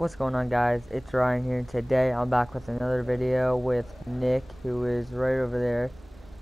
What's going on guys, it's Ryan here today I'm back with another video with Nick who is right over there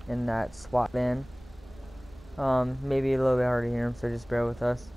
in that SWAT van. Um, maybe a little bit hard to hear him so just bear with us.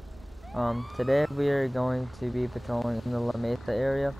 Um, today we are going to be patrolling in the La Mesa area.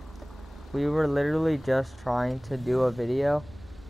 We were literally just trying to do a video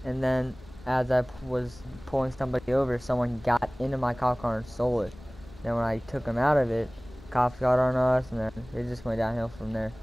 and then as I was pulling somebody over someone got into my cop car and stole it. Then when I took him out of it, cops got on us and then it just went downhill from there.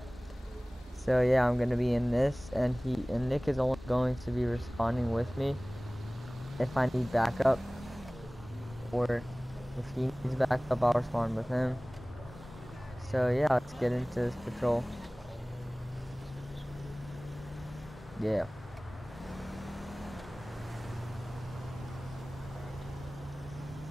So yeah, I'm gonna be in this, and he and Nick is only going to be responding with me if I need backup, or if he needs backup, I'll respond with him. So yeah, let's get into this patrol. Yeah.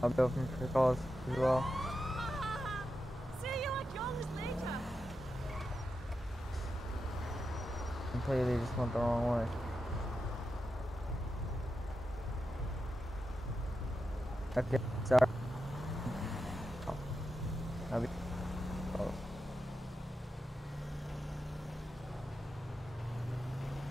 I'll go from for as well. You just went the wrong way. Okay, sorry.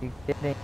You kidding?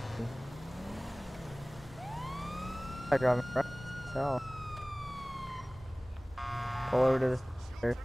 I drive right so pull over to the stairs.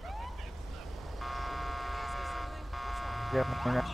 Yeah, we're not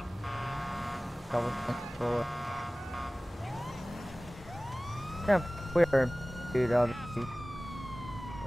double pull it. Yeah, we're dude obviously.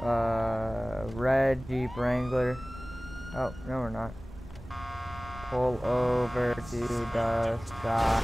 Uh red Jeep Wrangler. Oh, no we're not. Pull over to the sky.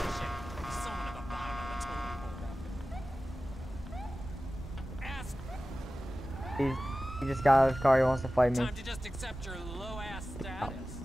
He's, he just got out of his car. He wants to fight me. Time to just accept your low ass status.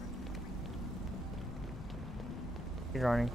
He's running.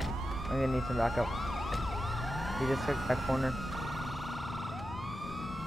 I'm gonna need some backup. He just took that corner.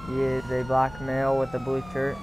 He is a black male with a blue shirt.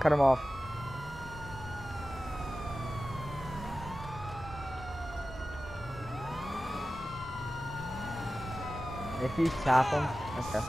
Cut him off. If you tap him, okay.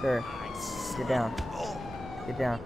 Sure. Get down. Get down.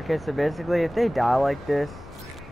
Okay, so basically, if they die like this,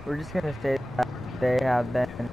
we're just gonna say that they have been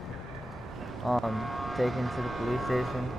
um taken to the police station.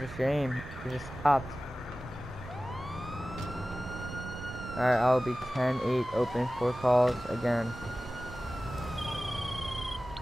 It's a shame. He just stopped. Alright, I'll be 10-8 open for calls again.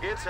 It's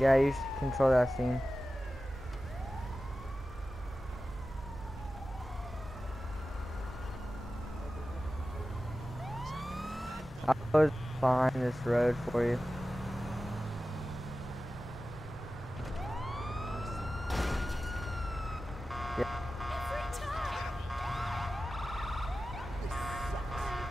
Yeah, you should control that scene. I was behind this road for you. Yeah.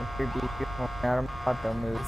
If you're deep, you're pulling out of my spot, they'll move.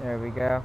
There we go.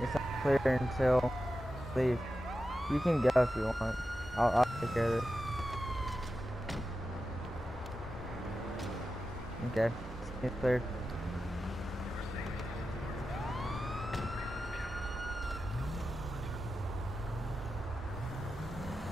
It's not clear until leave. You can go if you want. I'll, I'll take care of this. Okay, it's cleared.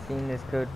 Seeing this code.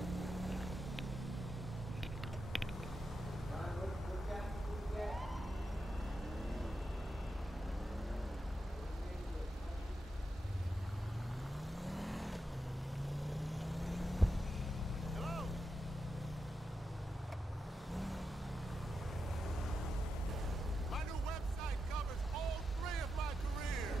My new website covers all three of my careers.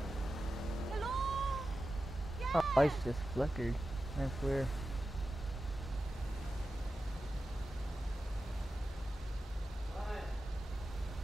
Oh, lights just flickered. That's weird.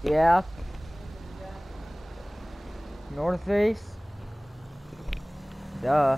Yeah. North Face? Duh.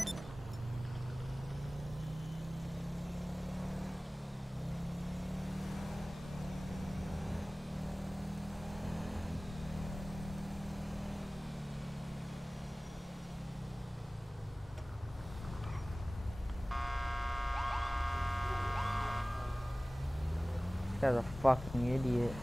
Guy's a fucking idiot.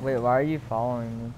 Wait, why are you following me?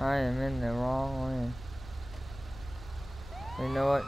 I am in the wrong lane. You know what?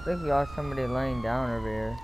Looks like we got somebody laying down over here.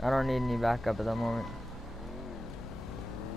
I don't need any backup at the moment.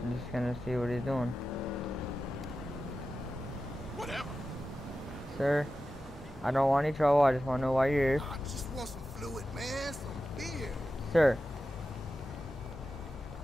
I'm just gonna see what he's doing. Whatever. Sir, I don't want any trouble. I just want to know why you're here. I just want some fluid, man. Some beer. Sir.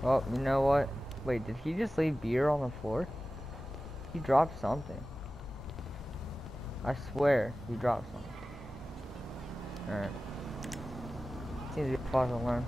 Well, you know what? Wait, did he just leave beer on the floor? He dropped something. I swear, he dropped something. Alright. Seems to be a false alarm.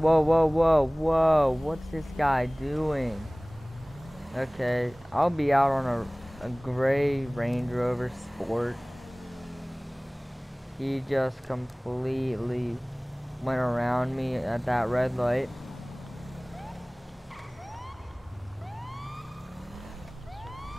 Whoa, whoa, whoa, whoa. What's this guy doing? Okay, I'll be out on a, a gray Range Rover Sport. He just completely went around me at that red light.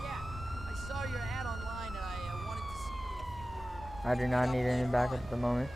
Yeah, I saw your ad online and I uh, wanted to see you. I do not need any backup at the moment.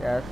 Yes.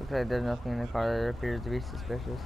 Looks like there's nothing in the car that appears to be suspicious.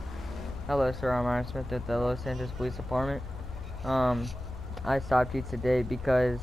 Hello, sir. I'm Ryan Smith at the Los Angeles Police Department. Um, I stopped you today because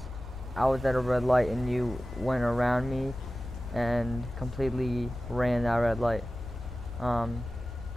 I was at a red light and you went around me and completely ran that red light. Um,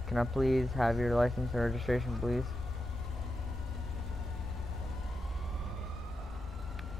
can I please have your license and registration, please?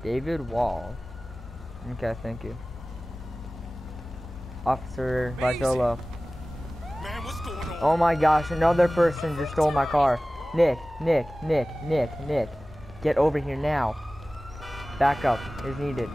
David Wall. Okay, thank you. Officer Vitolo. Man, what's going on? Oh my gosh, another person just stole my car. Nick, Nick, Nick, Nick, Nick. Get over here now. Backup is needed.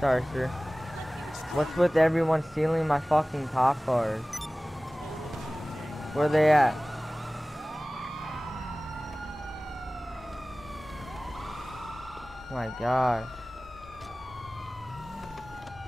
Sorry, sir. What's with everyone stealing my fucking cop cars? Where are they at? My gosh.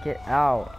Get out.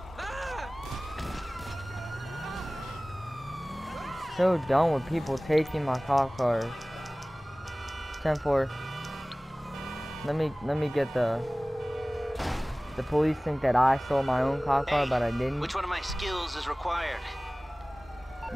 So done with people taking my cop cars. 10-4. Let me let me get the the police think that I stole my own cop car, but I didn't. Which one of my skills is required?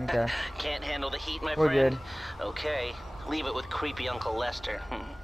Okay. Can't handle the heat, my We're friend? good. Okay, leave it with creepy Uncle Lester. Hmm.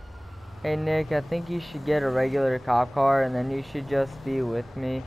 Hey Nick, I think you should get a regular cop car and then you should just be with me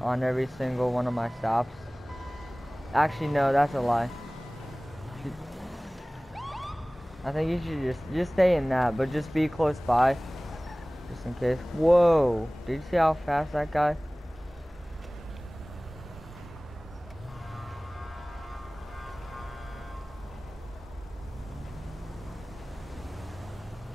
on every single one of my stops. Actually, no, that's a lie. I think you should just just stay in that, but just be close by, just in case. Whoa! Did you see how fast that guy?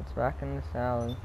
It's back in the salad.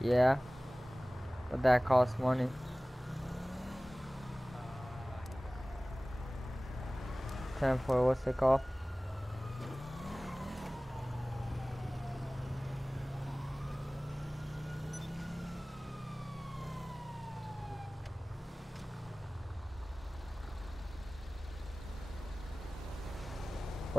Yeah, but that costs money. Ten for what's it called?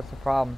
What's the problem?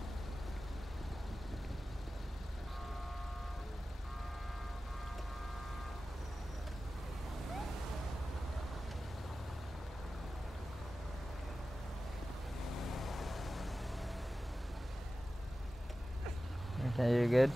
Okay, you're good.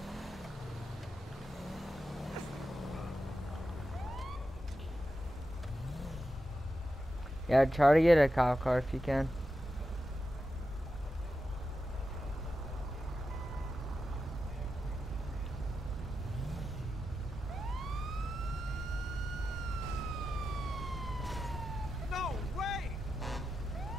Yeah, try to get a cop car if you can.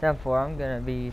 Four. I'm gonna be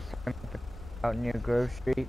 out near Grove Street.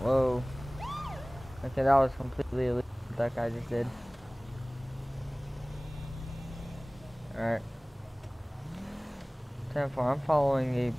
Whoa. Okay, that was completely illegal. What that guy just did. Alright. Ten four. I'm following a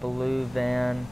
blue van.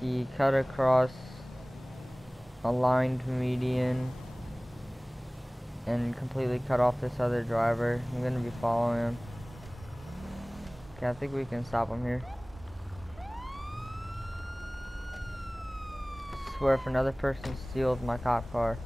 He cut across a lined median and completely cut off this other driver. I'm gonna be following him. Okay, I think we can stop him here. Swear if another person steals my cop car.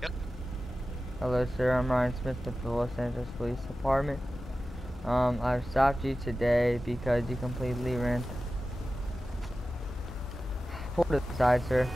Yep. Hello sir, I'm Ryan Smith with the Los Angeles Police Department. Um, I've stopped you today because you completely ran Pull to the side, sir.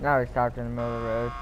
Now we stopped in the middle of the road.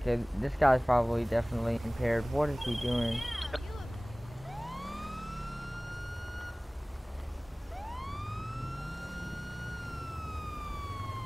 Okay, this guy's probably definitely impaired. What is he doing?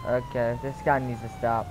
Okay, this guy needs to stop.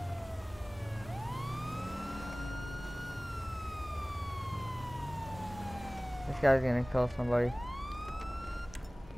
Guy's gonna kill somebody.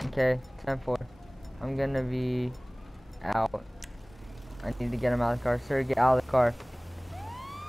Okay, 10 4. I'm gonna be out. I need to get him out of the car. Sir, get out of the car.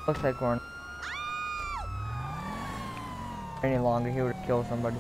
Looks like we're. Any longer, he would kill somebody.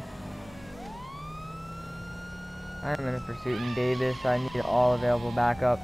I am in a pursuit in Davis. I need all available backup.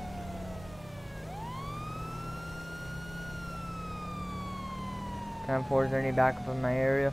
10 4, is there any backup in my area?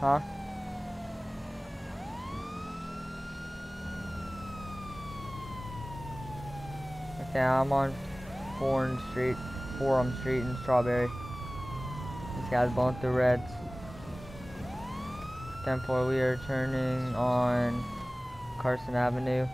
Huh? Okay, I'm on Foreign Street, Forum Street in Strawberry. This guy's blowing through reds. 10 4, we are turning on Carson Avenue.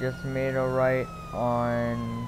Just made a right on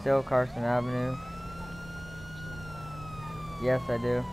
still Carson Avenue. Yes, I do.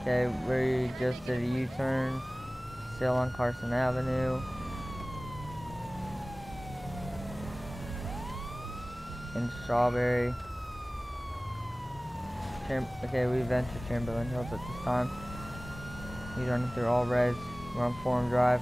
Okay, we just did a U-turn. Still on Carson Avenue. In Strawberry. Okay, we've entered Chamberlain Hills at this time. He's running through all reds. We're on Forum Drive.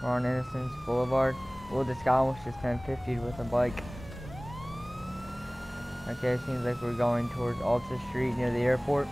We're on Innocence Boulevard. Well, this guy almost just 1050 with a bike. Okay, it seems like we're going towards Alta Street near the airport.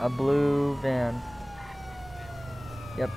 A blue van. Yep.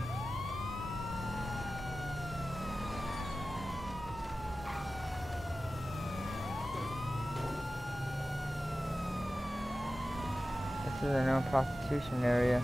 This is a known prostitution area.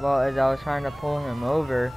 Well, as I was trying to pull him over,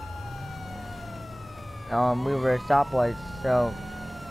um, we were at stoplights, so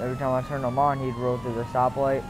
every time I turned him on, he'd roll through the stoplight.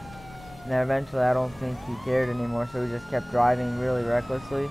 And then eventually, I don't think he cared anymore, so he just kept driving really recklessly,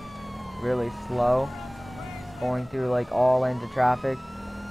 really slow, going through like all lanes of traffic.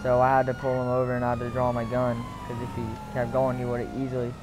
So I had to pull him over and I had to draw my gun, because if he kept going, he would have easily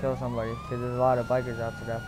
killed somebody, because there's a lot of bikers out today.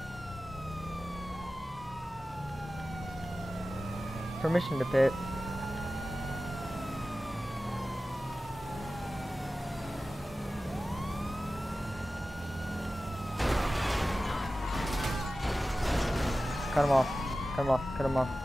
Permission to pit. Cut him off. Cut him off. Cut him off.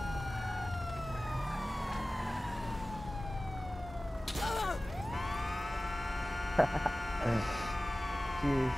Jeez.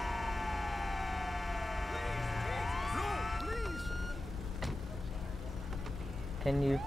Can you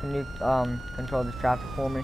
can you um control this traffic for me?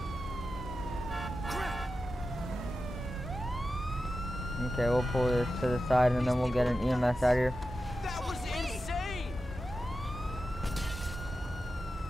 Okay, we'll pull this to the side and then we'll get an EMS out here. That was insane!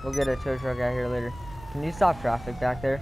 We'll get a tow truck out here later. Can you stop traffic back there?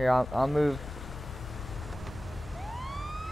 Here, I'll, I'll move.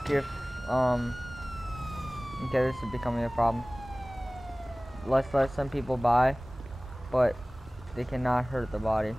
Here, um, okay, this is becoming a problem. Let's let some people buy, but they cannot hurt the body.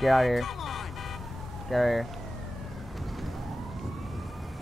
Get out of here. Get out of here.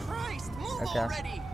Christ, move Okay. already!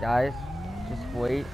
Guys, just wait.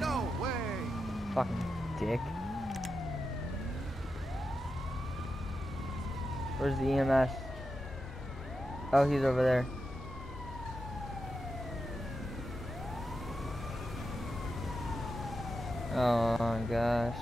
No way. Fucking dick. Where's the EMS? Oh, he's over there. Oh my gosh.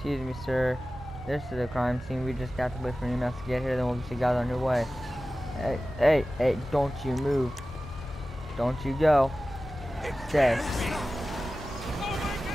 Excuse me, sir. This is a crime scene. We just got to wait for EMS to get here, then we'll get on our new way. Hey, hey, hey, don't you move. Don't you go. Stay.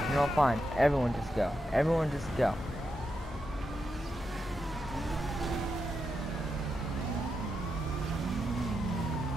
You know, fine. Everyone just go. Everyone just go.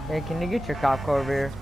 Hey, can you get your cop car over here?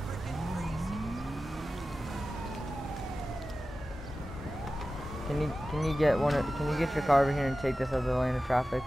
Can you can you get one? Can you get your car over here and take this out of the lane of traffic?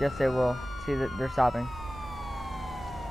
Yes, they will. See that they're stopping.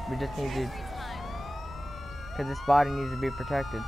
We just need to, because this body needs to be protected.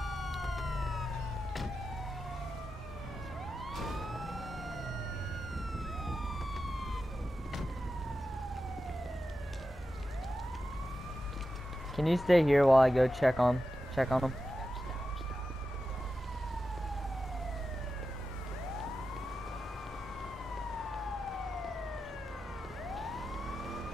Can you stay here while I go check on check on them?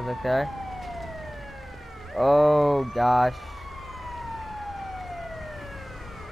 Guys okay? Oh gosh.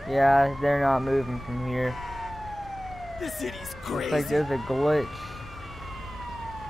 Yeah, they're not moving from here. This city's Looks crazy. like there's a glitch.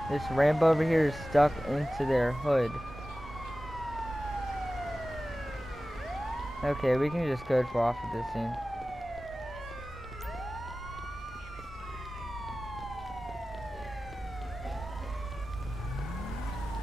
This ramp over here is stuck into their hood. Okay, we can just code for off of this scene.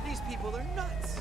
These people are nuts.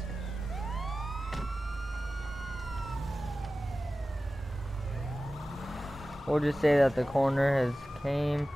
We'll just say that the coroner has came.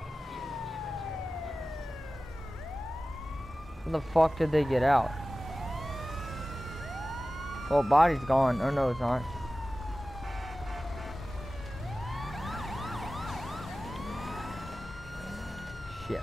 The fuck did they get out? Well, body's gone. Oh no, it's not. Shit.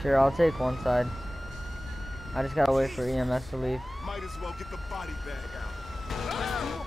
Sure, I'll take one side. I just gotta wait for EMS to leave. Might as well get the body bag out.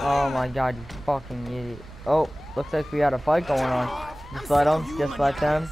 Oh my god, you fucking idiot. Oh, looks like we had a fight going on. Just let them, just let them.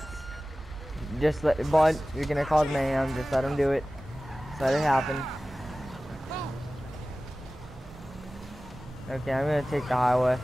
Just let, bud, you're gonna cause mayhem, just let them do it. Just let it happen. Okay, I'm gonna take the highway.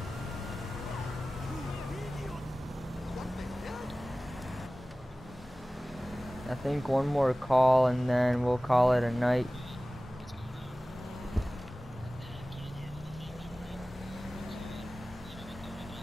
I think one more call and then we'll call it a night.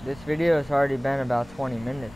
This video has already been about 20 minutes.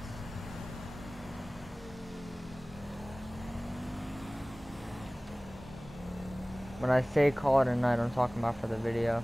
When I say call it a night, I'm talking about for the video.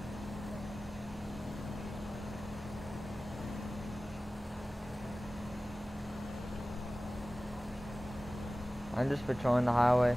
I'm just patrolling the highway,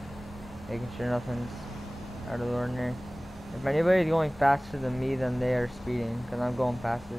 making sure nothing's out of the ordinary. If anybody's going faster than me, then they are speeding, because I'm going faster.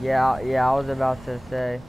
Yeah, yeah, I was about to say.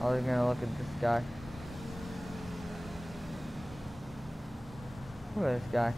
I was gonna look at this guy. Look at this guy.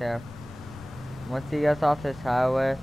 Once he gets off this highway,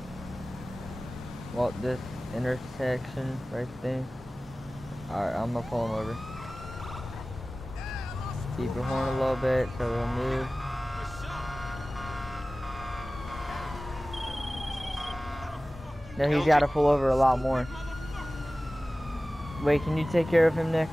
well, this intersection right there. Alright, I'm gonna pull him over. Keep your horn a little bit so they'll move. No, he's gotta pull over a lot more. Wait, can you take care of him, Nick?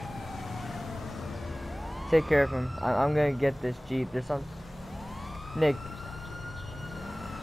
Take care of him. I I'm gonna get this Jeep. There's some... Nick,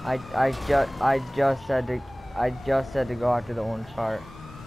I I just I just said to I just said to go after the orange cart.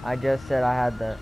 I just said I had the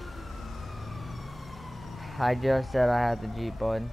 I just said I had the Jeep, bud.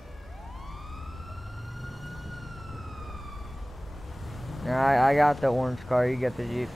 Yeah, I I got the orange car. You get the Jeep.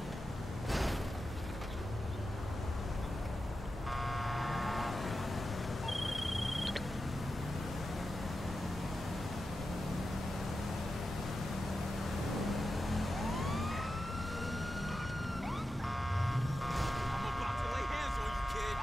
I'm about to lay hands on you, kid.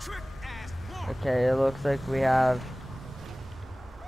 Trick ass punk. Like we have.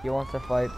He wants to fight.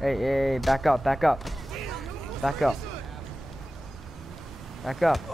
Hey, hey, hey, back up, back up. Back up. Back up.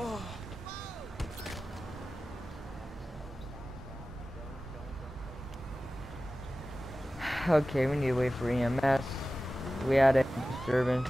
Okay, we need to wait for EMS. We had a disturbance.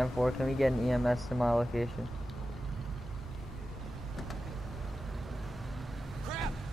Ten four, can we get an EMS to my location?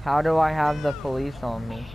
How do I have the police on me?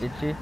Did she?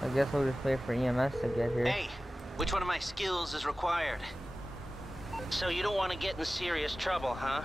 I guess we'll just wait for EMS to get here. Hey, which one of my skills is required? So you don't want to get in serious trouble, huh?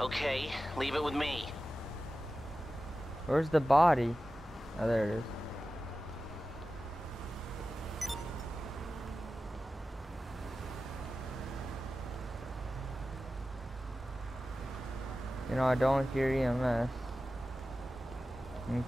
Okay, leave it with me. Where's the body? Oh, there it is. You know, I don't hear EMS.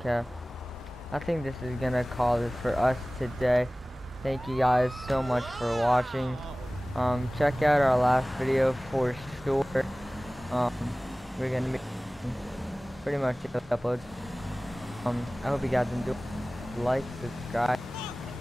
Okay. I think this is gonna call it for us today. Thank you guys so much for watching. Um, check out our last video for sure. Um, we're gonna be pretty much uploads. Um, I hope you guys enjoy. Like, subscribe,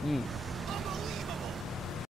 peace.